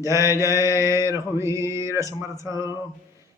जय जय रघुवीर समर्थ।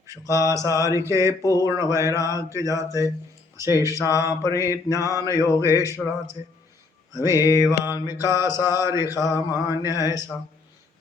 शुकासारिके पूर्ण वैराग्य जाते। अशेषा परिज्ञान योगेश्वराचे हवे वाल्मिका सारिखा मान्य ऐसा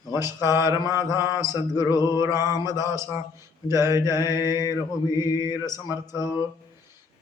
नमस्कार माझा सद्गुरु रामदासा। जय जय रघुवीर समर्थ।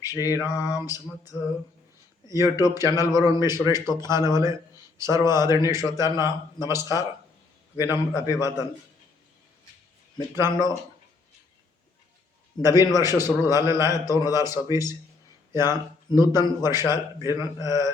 श्रीराम समर्थ। यूट्यूब चॅनलवरून मी सुरेश तोफखानवाले सर्व आदरणीय श्रोत्यांना नमस्कार। विनम्र अभिवादन. मित्रांनो नवीन वर्ष सुरू झालेलं आहे दोन हजार सव्वीस. या नूतन वर्षा भिन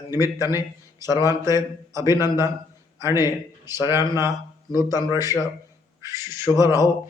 निमित्ताने सर्वांचे अभिनंदन आणि सगळ्यांना नूतन वर्ष शु- शुभ राहो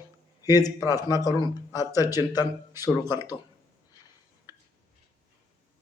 हीच प्रार्थना करून आजचं चिंतन सुरू करतो.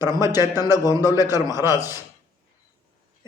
ब्रह्मचैतन्य गोंदवलेकर महाराज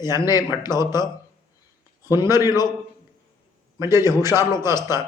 यांनी म्हटलं होतं हुन्नरी लोक म्हणजे जे हुशार लोक असतात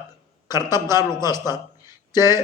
कर्तबगार लोक असतात ते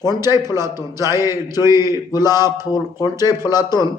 कोणत्याही फुलातून जाई जुई गुलाब फूल कोणत्याही फुलातून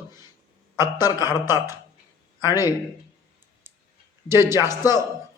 अत्तर काढतात. आणि जे जास्त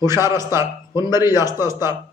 हुशार असतात हुन्नरी जास्त असतात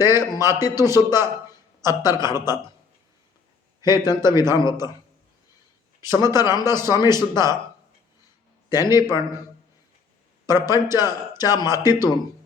ते मातीतून सुद्धा अत्तर काढतात. हे त्यांचं विधान होतं. समर्थ रामदास स्वामीसुद्धा त्यांनी पण प्रपंचाच्या मातीतून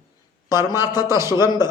परमार्थाचा सुगंध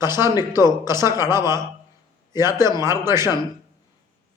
कसा निघतो कसा काढावा याचे मार्गदर्शन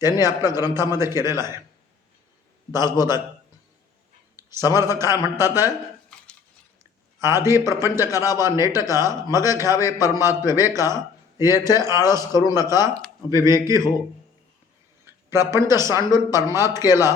त्यांनी आपल्या ग्रंथामध्ये केलेलं आहे. दासबोधात समर्थ काय म्हणतात आहे? आधी प्रपंच करावा नेटका मग घ्यावे परमात्म विवेका येथे आळस करू नका विवेकी हो. प्रपंच सांडून परमात केला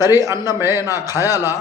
तरी अन्न मिळेना खायाला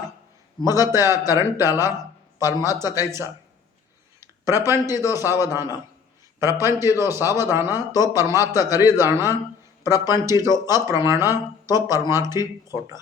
मग त्या करंट्याला परमाचा काहीचा प्रपंची जो सावधान। प्रपंची जो सावधान तो परमार्थ करी जाणा प्रपंची जो अप्रमाण तो परमार्थी खोटा।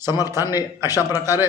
समर्थांनी अशा प्रकारे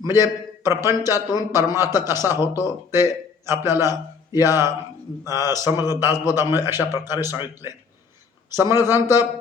म्हणजे प्रपंचातून परमार्थ कसा होतो ते आपल्याला या समर्थ दासबोधामध्ये अशा प्रकारे सांगितले. समर्थांचं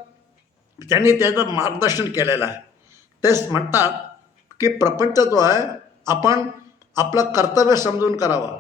त्यांनी त्याचं मार्गदर्शन केलेलं आहे. तेच म्हणतात की प्रपंच जो आहे आपण आपलं कर्तव्य समजून करावा.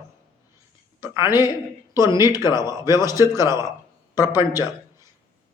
आणि तो नीट करावा व्यवस्थित करावा प्रपंच.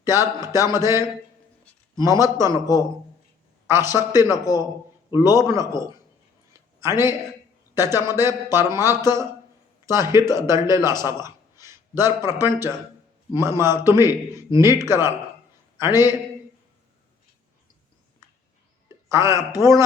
त्या त्यामध्ये ममत्व नको आसक्ती नको लोभ नको. आणि त्याच्यामध्ये परमार्थचा हित दडलेला असावा. जर प्रपंच म म तुम्ही नीट कराल आणि पूर्ण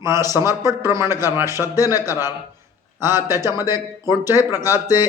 म, समर्पणप्रमाणे करणार श्रद्धेने कराल त्याच्यामध्ये कोणत्याही प्रकारचे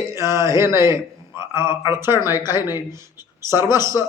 हे नाही अडथळ नाही काही नाही. सर्वस्व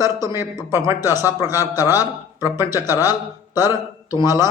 तर तुम्ही प्रपंच असा प्रकार कराल प्रपंच कराल तर तुम्हाला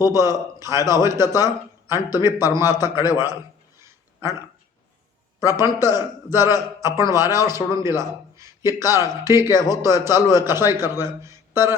खूप फायदा होईल त्याचा आणि तुम्ही परमार्थाकडे वळाल. आणि प्रपंच जर आपण वाऱ्यावर सोडून दिला की का ठीक आहे होतो आहे चालू आहे कसाही करतो आहे तर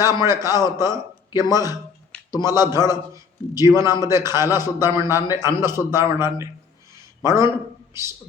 त्यामुळे काय होतं की मग तुम्हाला धड जीवनामध्ये खायलासुद्धा मिळणार नाही अन्नसुद्धा मिळणार नाही. म्हणून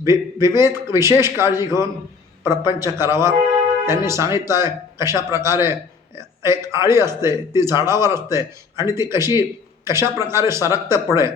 वि विविध विशेष काळजी घेऊन प्रपंच करावा. त्यांनी सांगितलं आहे कशा प्रकारे एक आळी असते ती झाडावर असते आणि ती कशी कशा प्रकारे सरकते पुढे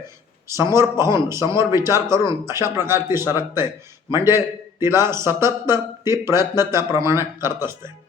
समोर पाहून समोर विचार करून अशा प्रकारे ती सरकते. म्हणजे तिला सतत ती प्रयत्न त्याप्रमाणे करत असते.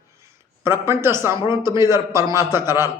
प्रपंच सांभाळून तुम्ही जर परमार्थ कराल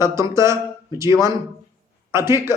तर तुमचं जीवन अधिक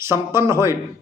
संपन्न होईल.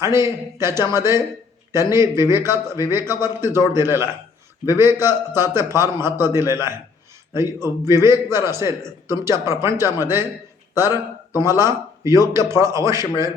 आणि त्याच्यामध्ये त्यांनी विवेकात विवेकावरती जोर दिलेला आहे. विवेकाचा ते फार महत्त्व दिलेलं आहे. विवेक जर असेल तुमच्या प्रपंचामध्ये तर तुम्हाला योग्य फळ अवश्य मिळेल.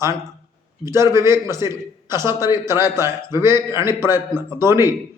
आणि जर विवेक नसेल कसा तरी करायचा आहे? विवेक आणि प्रयत्न दोन्ही.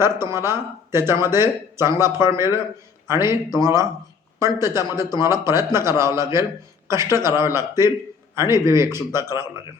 तर तुम्हाला त्याच्यामध्ये चांगला फळ मिळेल आणि तुम्हाला पण त्याच्यामध्ये तुम्हाला प्रयत्न करावा लागेल कष्ट करावे लागतील आणि विवेकसुद्धा करावा लागेल.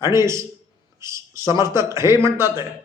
आणि समर्थक हे म्हणतात आहे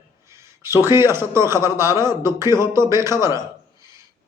सुखी असतो खबरदार दुःखी होतो बेखबर.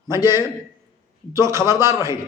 म्हणजे जो खबरदार राहील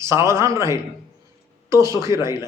सावधान राहील तो सुखी राहील.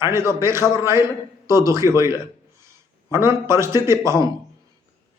आणि जो बेखबर राहील तो दुखी होईल. म्हणून परिस्थिती पाहून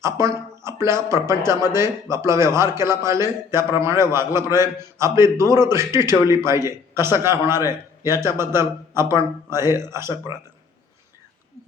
आपण आपल्या प्रपंचामध्ये आपला व्यवहार केला पाहिजे त्याप्रमाणे वागलं पाहिजे आपली दूरदृष्टी ठेवली पाहिजे. कसं काय होणार आहे? याच्याबद्दल आपण हे असं करत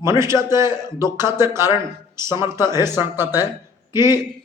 मनुष्याचे दुःखाचे कारण समर्थ हे सांगतात आहे की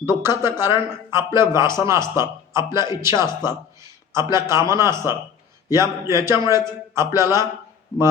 दुःखाचं कारण आपल्या वासना असतात आपल्या इच्छा असतात आपल्या कामना असतात. या याच्यामुळेच आपल्याला म,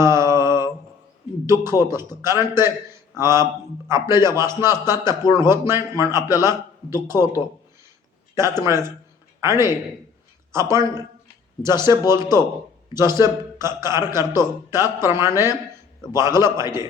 दुःख होत असतं. कारण ते आपल्या ज्या वासना असतात त्या पूर्ण होत नाही म्हणून आपल्याला दुःख होतो. त्याचमुळेच आणि आपण जसे बोलतो जसे क कार्य करतो त्याचप्रमाणे वागलं पाहिजे.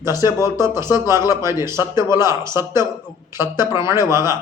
जसे बोलतो तसंच वागलं पाहिजे. सत्य बोला सत्य सत्यप्रमाणे वागा.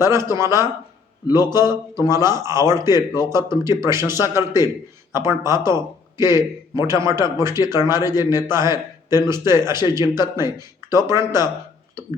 तरच तुम्हाला लोक तुम्हाला आवडतील लोक तुमची प्रशंसा करतील. आपण पाहतो की मोठ्या मोठ्या गोष्टी करणारे जे नेता आहेत ते नुसते असे जिंकत नाही. तोपर्यंत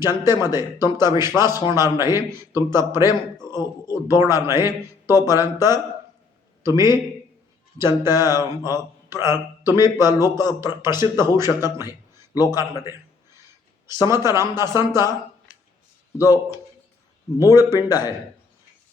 जनतेमध्ये तुमचा विश्वास होणार नाही तुमचा प्रेम उद्भवणार नाही. तोपर्यंत तुम्ही जनता प्र- तुम्ही प- लोक प्र प्रसिद्ध होऊ शकत नाही लोकांमध्ये. समर्थ रामदासांचा जो मूळ पिंड आहे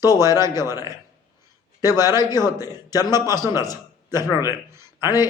तो वैराग्यावर आहे. ते वैराग्य होते. जन्मापासूनच त्याप्रमाणे आणि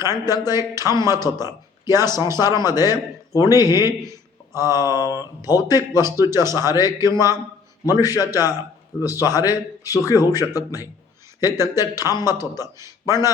कारण त्यांचं एक ठाम मत होतं. की या संसारामध्ये कोणीही भौतिक वस्तूच्या सहारे किंवा मनुष्याच्या सहारे सुखी होऊ शकत नाही. हे त्यांचे ठाम मत होतं. पण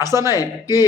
असं नाही की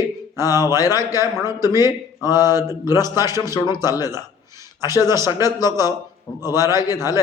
वैराग्य आहे म्हणून तुम्ही अं, ग्रस्ताश्रम सोडून चालले जा. असे जर सगळेच लोक वैरागी झाले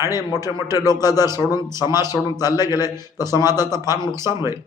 आणि मोठे मोठे लोक जर सोडून समाज सोडून चालले गेले तर समाजाचं फार नुकसान होईल.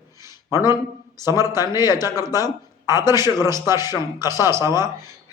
म्हणून समर्थांनी याच्याकरता आदर्श ग्रस्ताश्रम कसा असावा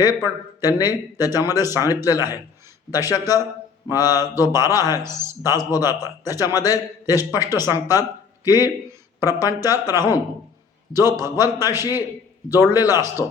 हे पण त्यांनी त्याच्यामध्ये सांगितलेलं आहे. दशक जो बारा आहे दासबोधाचा त्याच्यामध्ये ते स्पष्ट सांगतात की प्रपंचात राहून जो भगवंताशी जोडलेला असतो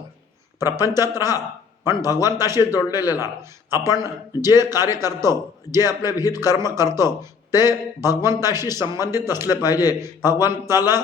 प्रपंचात राहा पण भगवंताशी जोडलेला आपण जे कार्य करतो जे आपले विहित कर्म करतो ते भगवंताशी संबंधित असले पाहिजे. भगवंताला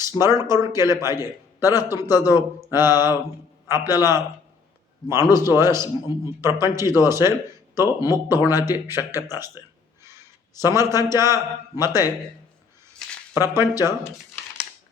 स्मरण करून केले पाहिजे. तरच तुमचा जो आपल्याला माणूस जो आहे प्रपंची जो असेल तो मुक्त होण्याची शक्यता असते. समर्थांच्या मते प्रपंच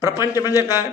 प्रपंच म्हणजे काय?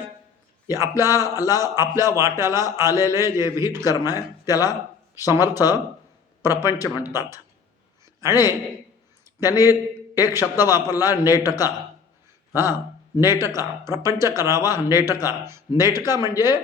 की आपल्याला आपल्या वाट्याला आलेले जे विहित कर्म आहे त्याला समर्थ प्रपंच म्हणतात. आणि त्यांनी एक शब्द वापरला नेटका. हां नेटका प्रपंच करावा नेटका. नेटका म्हणजे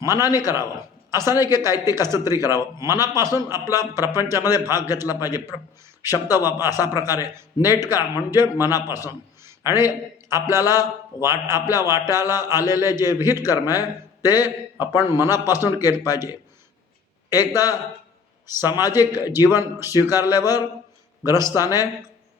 मनाने करावं. असं नाही की काय ते कसं तरी करावं. मनापासून आपला प्रपंचामध्ये भाग घेतला पाहिजे. प्र शब्द वाप असा प्रकारे नेटका म्हणजे मनापासून. आणि आपल्याला वाट आपल्या वाट्याला आलेले जे विहित कर्म आहे ते आपण मनापासून केले पाहिजे. एकदा सामाजिक जीवन स्वीकारल्यावर ग्रस्ताने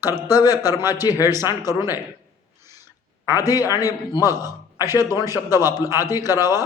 कर्तव्य कर्माची हेळसांड करू नये. आधी आणि मग असे दोन शब्द वापर आधी करावा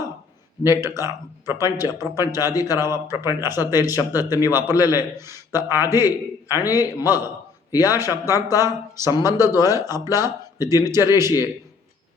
नेटका प्रपंच प्रपंच आधी करावा प्रपंच असा ते शब्द त्यांनी वापरलेले आहे तर आधी आणि मग या शब्दांचा संबंध जो आहे आपला दिनचर्येशी आहे.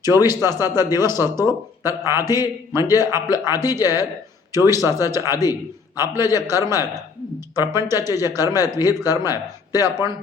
चोवीस तासाचा दिवस असतो. तर आधी म्हणजे आपलं आधी जे आहेत चोवीस तासाच्या आधी आपले जे कर्म आहेत प्रपंचाचे जे कर्म आहेत विहित कर्म आहेत ते आपण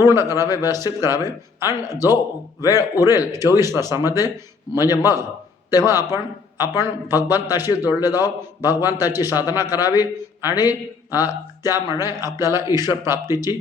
पूर्ण करावे व्यवस्थित करावे. आणि जो वेळ उरेल चोवीस तासामध्ये म्हणजे मग तेव्हा आपण आपण भगवंताशी जोडले जाऊ भगवंताची साधना करावी आणि त्यामुळे आपल्याला ईश्वर प्राप्तीची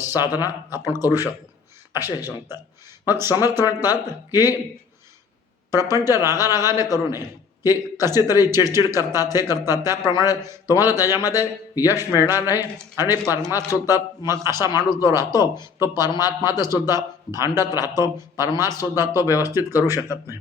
साधना आपण करू शकू. असे हे सांगतात. मग समर्थ म्हणतात की प्रपंच रागारागाने करू नये. की कसे तरी चिडचिड करतात हे करतात. त्याप्रमाणे तुम्हाला त्याच्यामध्ये यश मिळणार नाही आणि परमात्मसुद्धा मग असा माणूस जो राहतो तो परमात्माचं सुद्धा भांडत राहतो. परमार्थसुद्धा तो व्यवस्थित करू शकत नाही.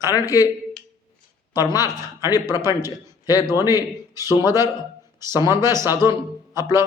कारण की परमार्थ आणि प्रपंच हे दोन्ही सुमधर समन्वय साधून आपलं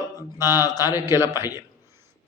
कार्य केलं पाहिजे.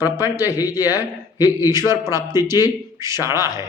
प्रपंच ही जी आहे ही ईश्वर प्राप्तीची शाळा आहे.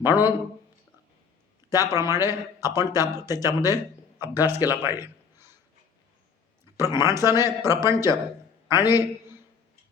म्हणून त्याप्रमाणे आपण त्या त्याच्यामध्ये अभ्यास केला पाहिजे. प्र माणसाने प्रपंच आणि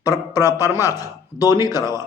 प्र प्र परमार्थ दोन्ही करावा.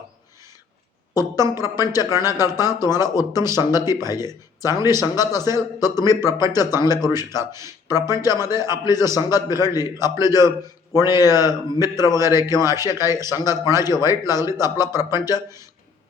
उत्तम प्रपंच करण्याकरता तुम्हाला उत्तम संगती पाहिजे. चांगली संगत असेल तर तुम्ही प्रपंच चांगले करू शकाल. प्रपंचामध्ये आपली जर संगत बिघडली आपले जे कोणी मित्र वगैरे किंवा असे काही संगत कोणाची वाईट लागली तर आपला प्रपंच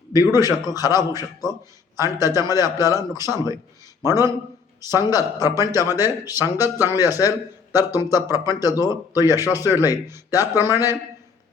बिघडू शकतो खराब होऊ शकतो. आणि त्याच्यामध्ये आपल्याला नुकसान होईल. म्हणून संगत प्रपंचामध्ये संगत चांगली असेल तर तुमचा प्रपंच जो तो यशस्वी होईल. त्याचप्रमाणे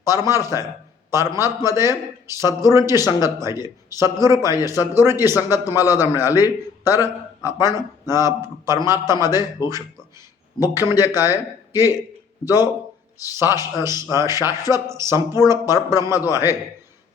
परमार्थ आहे परमार्थमध्ये सद्गुरूंची संगत पाहिजे. सद्गुरू पाहिजे. सद्गुरूची संगत तुम्हाला जर मिळाली तर आपण परमार्थामध्ये होऊ शकतो. मुख्य म्हणजे काय? की जो शाश शाश्वत संपूर्ण परब्रह्म जो आहे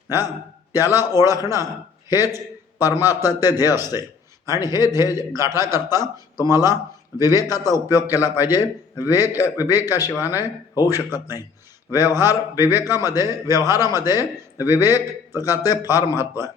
त्याला ओळखणं हेच परमार्थाचे ध्येय असते. आणि हे ध्येय गाठाकरता तुम्हाला विवेकाचा उपयोग केला पाहिजे. विवेक विवेकाशिवाने होऊ शकत नाही. व्यवहार विवेकामध्ये व्यवहारामध्ये विवेक प्रकारचे फार महत्त्व आहे.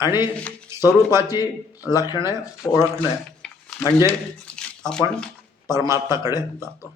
आणि स्वरूपाची लक्षणे ओळखणे म्हणजे आपण परमार्थाकडे जातो.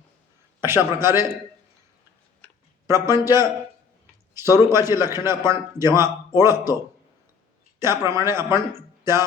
अशा प्रकारे प्रपंच स्वरूपाची लक्षणे आपण जेव्हा ओळखतो त्याप्रमाणे आपण त्या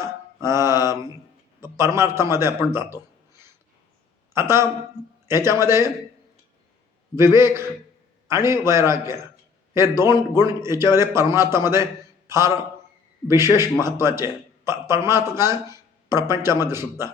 परमार्थामध्ये आपण जातो. आता याच्यामध्ये विवेक आणि वैराग्य हे दोन गुण याच्यामध्ये परमार्थामध्ये फार विशेष महत्त्वाचे आहे. प परमार्थ काय? प्रपंचामध्ये सुद्धा.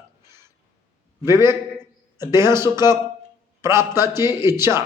विवेक देहसुख प्राप्ताची इच्छा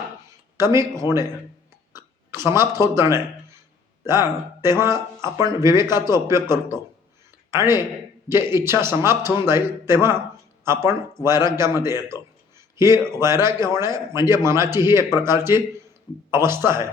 कमी होणे समाप्त होत जाणे तेव्हा आपण विवेकाचा उपयोग करतो. आणि जे इच्छा समाप्त होऊन जाईल तेव्हा आपण वैराग्यामध्ये येतो. ही वैराग्य होणे म्हणजे मनाची ही एक प्रकारची अवस्था आहे.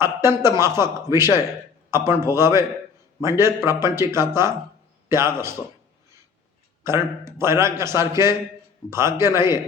अत्यंत माफक विषय आपण भोगावे म्हणजे प्रापंचिकाचा त्याग असतो. कारण वैराग्यासारखे भाग्य नाही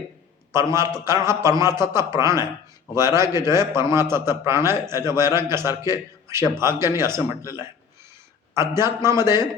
परमार्थ कारण हा परमार्थाचा प्राण आहे. वैराग्य जो आहे परमार्थाचा प्राण आहे. याच्या वैराग्यासारखे अशा भाग्याने असं म्हटलेलं आहे. अध्यात्मामध्ये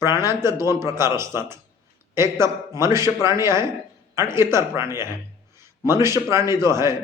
प्राण्यांचे दोन प्रकार असतात. एक तर मनुष्य प्राणी आहे आणि इतर प्राणी आहे. मनुष्य प्राणी जो आहे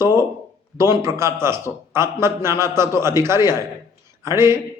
तो दोन प्रकारचा असतो. आत्मज्ञानाचा तो अधिकारी आहे आणि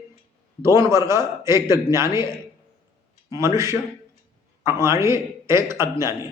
दोन वर्ग एक तर ज्ञानी मनुष्य आणि एक अज्ञानी.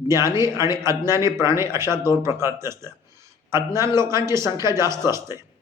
ज्ञानी आणि अज्ञानी प्राणी अशा दोन प्रकारचे असतात. अज्ञान लोकांची संख्या जास्त असते.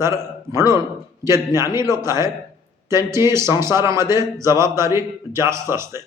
तर म्हणून जे ज्ञानी लोक आहेत त्यांची संसारामध्ये जबाबदारी जास्त असते.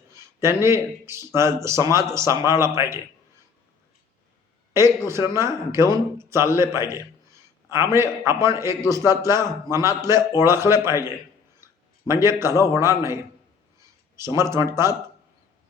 त्यांनी समाज सांभाळला पाहिजे. एक दुसऱ्यांना घेऊन चालले पाहिजे. आणि आपण एक दुसऱ्यातल्या मनातले ओळखले पाहिजे. म्हणजे कलह होणार नाही. समर्थ म्हणतात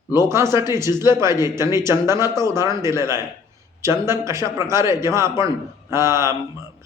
लोकांसाठी झिजले पाहिजे. त्यांनी चंदनाचं उदाहरण दिलेलं आहे. चंदन कशा प्रकारे जेव्हा आपण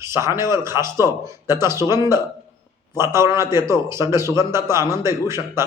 सहानेवर खासतो त्याचा सुगंध वातावरणात येतो सगळे सुगंधाचा आनंद घेऊ शकतात.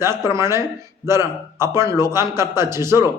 त्याचप्रमाणे जर आपण लोकांकरता झिजलो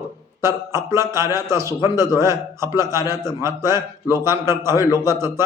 तर आपला कार्याचा सुगंध जो आहे आपला कार्याचं महत्त्व आहे लोकांकरता होय लोक त्याचा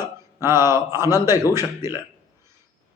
आनंद घेऊ शकतील.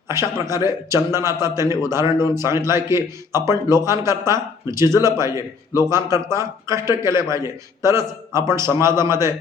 अशा प्रकारे चंदनाचा त्यांनी उदाहरण देऊन सांगितलं आहे की आपण लोकांकरता झिजलं पाहिजे. लोकांकरता कष्ट केले पाहिजे. तरच आपण समाजामध्ये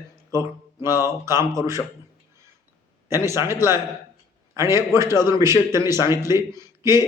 काम करू शकू. त्यांनी सांगितलं आहे आणि एक गोष्ट अजून विशेष त्यांनी सांगितली की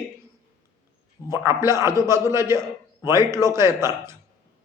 आपल्या आजूबाजूला जे वाईट लोक येतात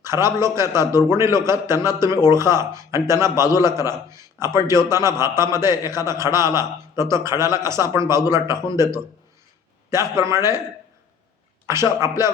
खराब लोक येतात दुर्गुणी लोक आहेत त्यांना तुम्ही ओळखा आणि त्यांना बाजूला करा. आपण जेवताना भातामध्ये एखादा खडा आला तर तो खड्याला कसा आपण बाजूला टाकून देतो? त्याचप्रमाणे अशा आपल्या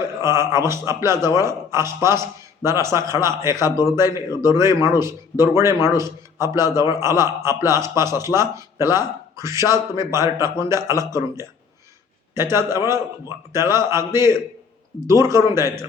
अवस् आपल्याजवळ आसपास जर असा खडा एखादा दुर्दैवी दुर्दैवी माणूस दुर्गुणी माणूस आपल्याजवळ आला आपल्या आसपास असला त्याला खुशाल तुम्ही बाहेर टाकून द्या अलग करून द्या. त्याच्याजवळ त्याला अगदी दूर करून द्यायचं.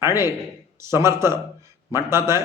आणि समर्थ म्हणतात आहे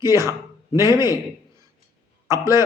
की हा नेहमी आपले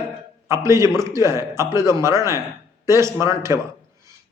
आपली जी मृत्यू आहे आपले जो मरण आहे ते स्मरण ठेवा.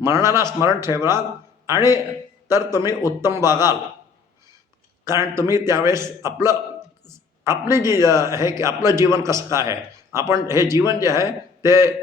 मरणाला स्मरण ठेवा आणि तर तुम्ही उत्तम वागाल. कारण तुम्ही त्यावेळेस आपलं आपली जी हे की आपलं जीवन कसं काय आहे? आपण हे जीवन जे आहे ते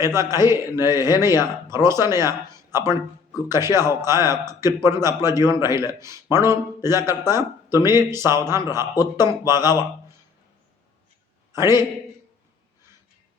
याचा काही न- हे नाही आहे भरोसा नाही आहे. आपण कसे आहो काय कितपर्यंत आपलं जीवन राहिलं. म्हणून त्याच्याकरता तुम्ही सावधान राहा उत्तम वागावा. आणि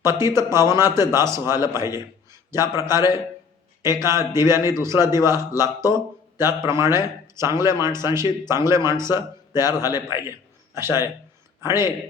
पतित पावनाचे दास व्हायला पाहिजे. ज्या प्रकारे एका दिव्याने दुसरा दिवा लागतो त्याचप्रमाणे चांगल्या माणसांशी चांगले माणसं तयार झाले पाहिजे. अशा आहे. आणि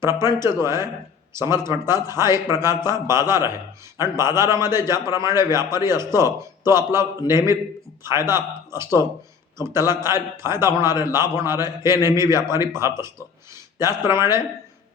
प्रपंच जो आहे समर्थ म्हणतात हा एक प्रकारचा बाजार आहे. आणि बाजारामध्ये ज्याप्रमाणे व्यापारी असतो तो आपला नेहमी फायदा असतो. त्याला काय फायदा होणार आहे लाभ होणार आहे हे नेहमी व्यापारी पाहत असतो. त्याचप्रमाणे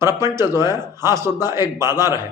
प्रपंच जो आहे हा सुद्धा एक बाजार आहे.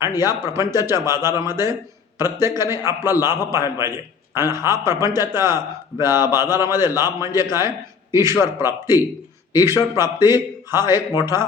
आणि या प्रपंचाच्या बाजारामध्ये प्रत्येकाने आपला लाभ पाहायला पाहिजे. आणि हा प्रपंचाच्या बाजारामध्ये लाभ म्हणजे काय? ईश्वर प्राप्ती. ईश्वर प्राप्ती हा एक मोठा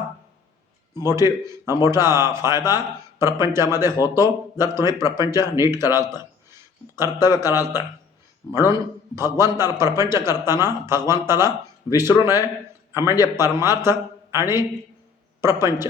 मोठी मोठा फायदा प्रपंचामध्ये होतो जर तुम्ही प्रपंच नीट कराल तर कर्तव्य कराल तर. म्हणून भगवंताला प्रपंच करताना भगवंताला विसरू नये. म्हणजे परमार्थ आणि प्रपंच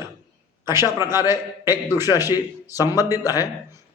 कशा प्रकारे एक दुसऱ्याशी संबंधित आहे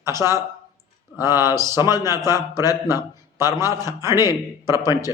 असा समजण्याचा प्रयत्न परमार्थ आणि प्रपंच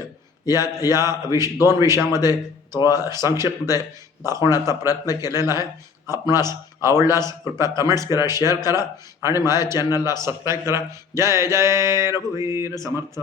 या या विष दोन विषयामध्ये थोडा संक्षिप्तमध्ये दाखवण्याचा प्रयत्न केलेला आहे. आपणास आवडल्यास कृपया कमेंट्स करा शेअर करा आणि माझ्या चॅनलला सबस्क्राईब करा. जय जय रघुवीर समर्थ.